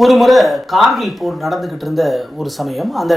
ஒரு முறை கார்கில் போர் நடந்துக்கிட்டு இருந்த ஒரு சமயம் அந்த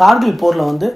கார்கில் போரில் வந்து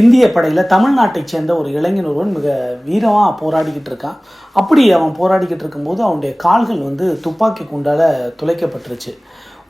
இந்திய படையில் தமிழ்நாட்டை சேர்ந்த ஒரு இளைஞன் ஒருவன் மிக வீரமாக போராடிக்கிட்டு இருக்கான். அப்படி அவன் போராடிக்கிட்டு இருக்கும்போது அவனுடைய கால்கள் வந்து துப்பாக்கி குண்டால் துளைக்கப்பட்டுருச்சு.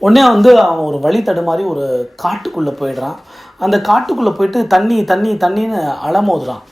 உடனே வந்து அவன் ஒரு வழி தடுமாறி ஒரு காட்டுக்குள்ளே போயிடுறான். அந்த காட்டுக்குள்ளே போயிட்டு தண்ணி தண்ணி தண்ணின்னு அலமோதுறான்.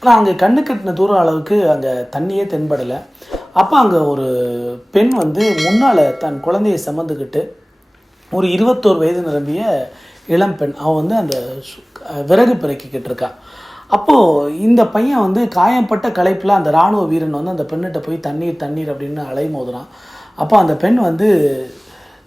ஆனால் அங்கே கண்ணு கட்டின தூரம் அளவுக்கு அங்கே தண்ணியே தென்படலை. அப்போ அங்கே ஒரு பெண் வந்து முன்னால் தன் குழந்தையை சுமந்துக்கிட்டு ஒரு இருபத்தோரு வயது நிரம்பிய இளம் பெண். அவன் வந்து அந்த சு- விறகு பிறக்கிக்கிட்டு இருக்கான் அப்போது இந்த பையன் வந்து காயம்பட்ட களைப்பில் அந்த இராணுவ வீரன் வந்து அந்த பெண்ணிட்ட போய் தண்ணீர் தண்ணீர் அப்படின்னு அலைமோதுறான். அப்போ அந்த பெண் வந்து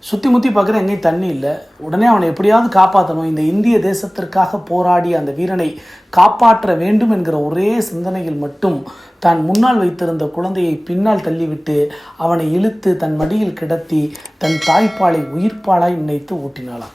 சுற்றி முற்றி பார்க்குற எங்கேயும் தண்ணி இல்லை. உடனே அவனை எப்படியாவது காப்பாற்றணும் இந்த இந்திய தேசத்திற்காக போராடி அந்த வீரனை காப்பாற்ற வேண்டும் என்கிற ஒரே சிந்தனையில் மட்டும் தான் முன்னால் வைத்திருந்த குழந்தையை பின்னால் தள்ளிவிட்டு அவனை இழுத்து தன் மடியில் கிடத்தி தன் தாய்ப்பாலை உயிர்ப்பாலாய் நினைத்து ஊட்டினாளாம்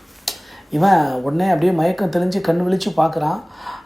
இவன் உடனே அப்படியே மயக்கம் தெளிஞ்சு கண் விழித்து பார்க்குறான்.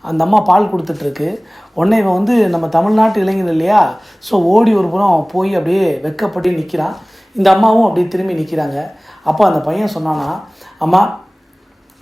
அந்த அம்மா பால் கொடுத்துட்ருக்கு. உடனே இவன் வந்து நம்ம தமிழ்நாட்டு இளைஞன் இல்லையா? ஸோ ஓடி ஒரு புறம் போய் அப்படியே வெக்கப்பட்டு நிற்கிறான் இந்த அம்மாவும் அப்படியே திரும்பி நிற்கிறாங்க அப்போ அந்த பையன் சொன்னான்னா அம்மா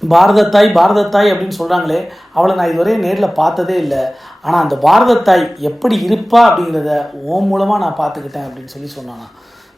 பாரதத்தாய் பாரதத்தாய் அப்படின்னு சொல்கிறாங்களே அவளை நான் இதுவரை நேரில் பார்த்ததே இல்லை. ஆனால் அந்த பாரதத்தாய் எப்படி இருப்பா அப்படிங்கிறத ஓ மூலமாக நான் பார்த்துக்கிட்டேன் அப்படின்னு சொல்லி சொன்னானா.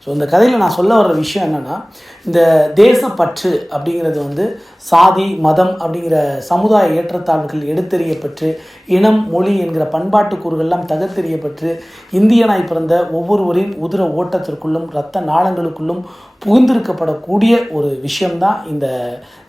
ஸோ இந்த கதையில் நான் சொல்ல வர்ற விஷயம் என்னென்னா இந்த தேசப்பற்று அப்படிங்கிறது வந்து சாதி மதம் அப்படிங்கிற சமுதாய ஏற்றத்தாழ்வுகள் எடுத்தெறியப்பட்டு இனம் மொழி என்கிற பண்பாட்டு கூறுகள்லாம் தகர்த்தெறியப்பட்டு இந்தியனாய் பிறந்த ஒவ்வொருவரின் உதிர ஓட்டத்திற்குள்ளும் இரத்த நாளங்களுக்குள்ளும் புகுந்திருக்கப்படக்கூடிய ஒரு விஷயம்தான் இந்த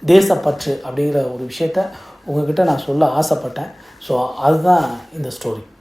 தேசப்பற்று அப்படிங்கிற ஒரு விஷயத்த உங்ககிட்ட நான் சொல்ல ஆசைப்பட்டேன். ஸோ அதுதான் இந்த ஸ்டோரி